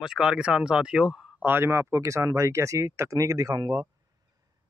नमस्कार किसान साथियों, आज मैं आपको किसान भाई की ऐसी तकनीक दिखाऊँगा।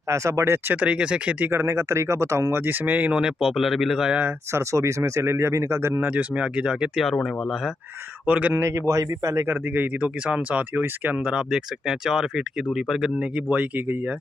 ऐसा बड़े अच्छे तरीके से खेती करने का तरीका बताऊँगा, जिसमें इन्होंने पॉपुलर भी लगाया है, सरसों भी इसमें से ले लिया भी इनका गन्ना जो इसमें आगे जाके तैयार होने वाला है। और गन्ने की बुआई भी पहले कर दी गई थी तो किसान साथियों, इसके अंदर आप देख सकते हैं, चार फीट की दूरी पर गन्ने की बुआई की गई है।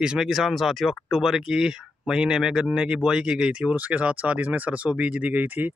इसमें किसान साथियों, अक्टूबर की महीने में गन्ने की बुआई की गई थी, और उसके साथ साथ इसमें सरसों बीज दी गई थी।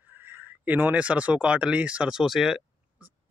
इन्होंने सरसों काट ली, सरसों से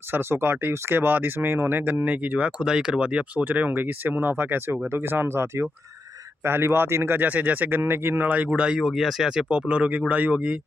सरसों काटी, उसके बाद इसमें इन्होंने गन्ने की जो है खुदाई करवा दी। अब सोच रहे होंगे कि इससे मुनाफा कैसे होगा? तो किसान साथियों, पहली बात इनका जैसे जैसे गन्ने की लड़ाई गुड़ाई होगी, ऐसे ऐसे पॉपुलरों की गुड़ाई होगी,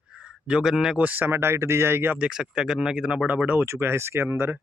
जो गन्ने को उस समय डाइट दी जाएगी, आप देख सकते हैं गन्ना कितना बड़ा बड़ा हो चुका है इसके अंदर,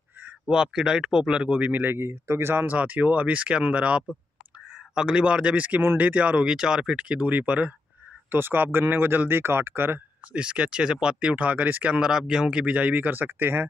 वो आपकी डाइट पॉपुलर को भी मिलेगी। तो किसान साथियों, अब इसके अंदर आप, अगली बार जब इसकी मुंडी तैयार होगी चार फीट की दूरी पर तो उसको आप गन्ने को जल्दी काट कर इसके अच्छे से पाती उठाकर, इसके अंदर आप गेहूँ की बिजाई भी कर सकते हैं।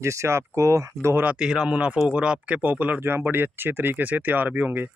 जिससे आपको दोहरा तिहरा मुनाफा होगा और आपके पॉपुलर जो हैं बड़ी अच्छे तरीके से तैयार भी होंगे।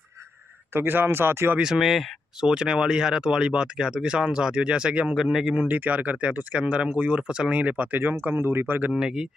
तो किसान साथियों, अब इसमें सोचने वाली, हैरत वाली बात क्या है? तो किसान साथियों, जैसे कि हम गन्ने की मुंडी तैयार करते हैं तो उसके अंदर हम कोई और फ़सल नहीं ले पाते जो हम कम दूरी पर गन्ने की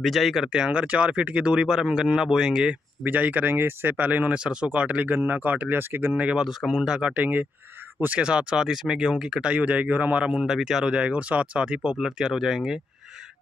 बिजाई करते हैं। अगर चार फीट की दूरी पर हम गन्ना बोएँगे, बिजाई करेंगे, इससे पहले इन्होंने सरसों काट ली, गन्ना काट लिया उसके गन्ने के बाद उसका मुंडा काटेंगे उसके साथ साथ इसमें गेहूँ की कटाई हो जाएगी और हमारा मुंडा भी तैयार हो जाएगा और साथ साथ ही पॉपुलर तैयार हो जाएँगे।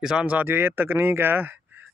किसान साथियों, ये तकनीक है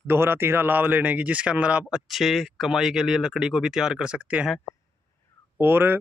दोहरा तीहरा लाभ लेने की, जिसके अंदर आप अच्छे कमाई के लिए लकड़ी को भी तैयार कर सकते हैं। और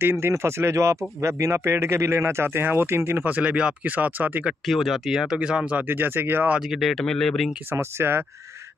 तीन तीन फ़सलें जो आप बिना पेड़ के भी लेना चाहते हैं, वो तीन तीन फ़सलें भी आपकी साथ साथ इकट्ठी हो जाती हैं। तो किसान साथी जैसे कि आज की डेट में लेबरिंग की समस्या है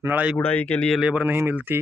लड़ाई गुड़ाई के लिए लेबर नहीं मिलती।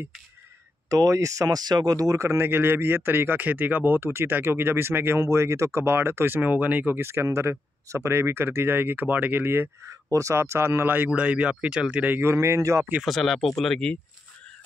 तो इस समस्या को दूर करने के लिए भी ये तरीका खेती का बहुत उचित है, क्योंकि जब इसमें गेहूँ बोएगी तो कबाड़ तो इसमें होगा नहीं, क्योंकि इसके अंदर स्प्रे भी कर दी जाएगी कबाड़ के लिए और साथ साथ नलाई गुड़ाई भी आपकी चलती रहेगी और मेन जो आपकी फ़सल है पॉपुलर की,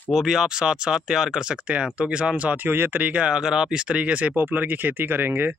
वो भी आप साथ साथ तैयार कर सकते हैं। तो किसान साथियों, ये तरीका है, अगर आप इस तरीके से पॉपुलर की खेती करेंगे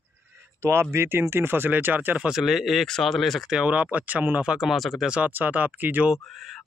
तो आप भी तीन तीन फ़सलें चार चार फ़सलें एक साथ ले सकते हैं और आप अच्छा मुनाफा कमा सकते हैं। साथ साथ आपकी जो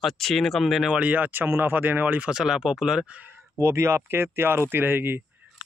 अच्छी इनकम देने वाली है अच्छा मुनाफा देने वाली फ़सल है पॉपुलर वो भी आपके तैयार होती रहेगी।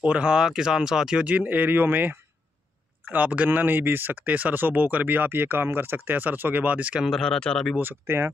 और हाँ किसान साथियों, जिन एरियो में आप गन्ना नहीं बीज सकते, सरसों बोकर भी आप ये काम कर सकते हैं। सरसों के बाद इसके अंदर हरा चारा भी बो सकते हैं।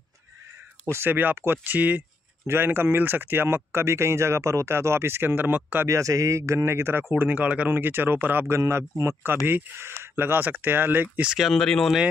उससे भी आपको अच्छी जो है इनकम मिल सकती है। मक्का भी कई जगह पर होता है तो आप इसके अंदर मक्का भी ऐसे ही गन्ने की तरह खूड़ निकाल कर उनकी चरों पर आप गन्ना, मक्का भी लगा सकते हैं। लेकिन इसके अंदर इन्होंने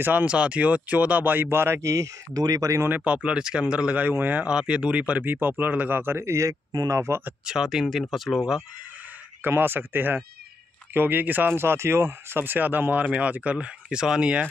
किसान साथियों, चौदह बाई बारह की दूरी पर इन्होंने पॉपुलर इसके अंदर लगाए हुए हैं। आप ये दूरी पर भी पॉपुलर लगाकर ये मुनाफा अच्छा तीन तीन फ़सलों का कमा सकते हैं। क्योंकि किसान साथियों, सबसे ज़्यादा मार में आजकल किसान ही है।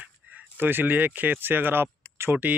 तो इसलिए खेत से अगर आप छोटी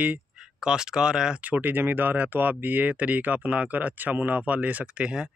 काश्तकार है, छोटी ज़मींदार है तो आप भी ये तरीका अपनाकर अच्छा मुनाफा ले सकते हैं।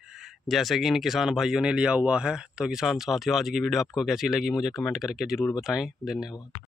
जैसे कि इन किसान भाइयों ने लिया हुआ है। तो किसान साथियों, आज की वीडियो आपको कैसी लगी, मुझे कमेंट करके ज़रूर बताएँ। धन्यवाद।